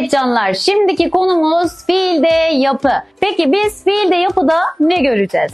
Evet canlar, şimdiki konumuz fiilde yapı. Peki biz fiilde yapıda ne göreceğiz?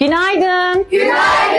Günaydın. Günaydın.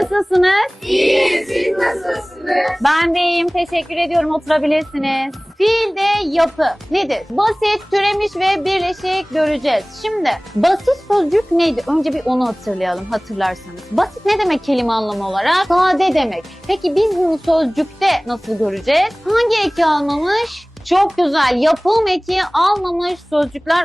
Nasılsınız? İyiyim, siz nasılsınız? Ben de iyiyim. Teşekkür ediyorum. Oturabilirsiniz. Fiilde yapı nedir? Basit, türemiş ve birleşik göreceğiz. Şimdi basit sözcük neydi? Önce bir onu hatırlayalım hatırlarsanız. Basit ne demek kelime anlamı olarak? Sade demek. Peki biz bunu sözcükte nasıl göreceğiz? Hangi eki almamış? Çok güzel. Yapım eki almamış sözcükler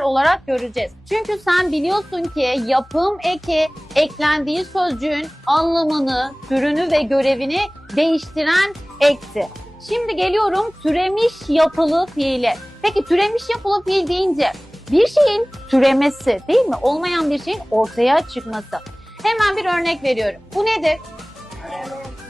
olarak göreceğiz. Çünkü sen biliyorsun ki yapım eki eklendiği sözcüğün anlamını, türünü ve görevini değiştiren ekti. Şimdi geliyorum türemiş yapılı fiile. Peki türemiş yapılı fiil deyince bir şeyin türemesi değil mi? Olmayan bir şeyin ortaya çıkması. Hemen bir örnek veriyorum. Bu nedir?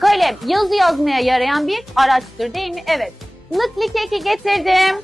Kalem yazı yazmaya yarayan bir araçtır değil mi? Evet. Lıklı keki getirdim.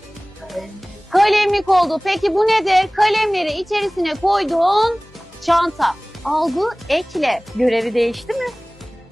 Kalemlik oldu. Peki bu nedir? Kalemleri içerisine koyduğun çanta. Algı ekle. Görevi değişti mi?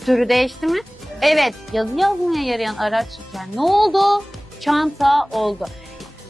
Türü değişti mi? Evet. Yazı yazmaya yarayan araç iken ne oldu? Çanta oldu.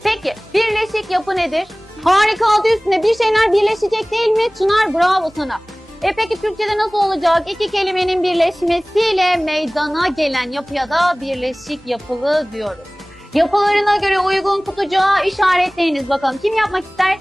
Peki birleşik yapı nedir? Harika adı üstünde bir şeyler birleşecek değil mi? Çınar bravo sana. E peki Türkçe'de nasıl olacak? İki kelimenin birleşmesiyle meydana gelen yapıya da birleşik yapılı diyoruz. Yapılarına göre uygun kutucuğa işaretleyiniz bakalım. Kim yapmak ister?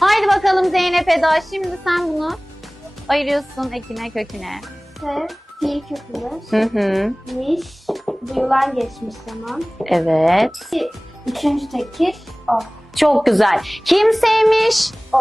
Haydi bakalım Zeynep Eda. Şimdi sen bunu ayırıyorsun ekine köküne. Sev, fiil kökünü, Hı hı. miş, duyulan geçmiş zaman. Evet. İki, Üçüncü tekil, o. Çok güzel. Kim sevmiş? O.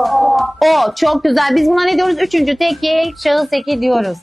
O. Çok güzel. Biz buna ne diyoruz? Üçüncü tekil, şahıs eki diyoruz.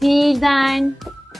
Fiilden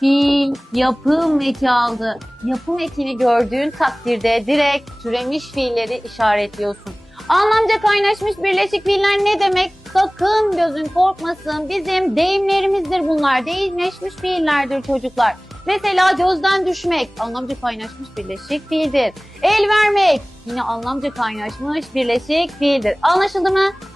fiil yapım eki aldı. Yapım ekini gördüğün takdirde direkt türemiş fiilleri işaretliyorsun. Anlamca kaynaşmış birleşik fiiller ne demek? Sakın gözün korkmasın. Bizim deyimlerimizdir bunlar. Deyimleşmiş fiillerdir çocuklar. Mesela gözden düşmek anlamca kaynaşmış birleşik fiildir. El vermek yine anlamca kaynaşmış birleşik fiildir. Anlaşıldı mı?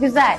Güzel.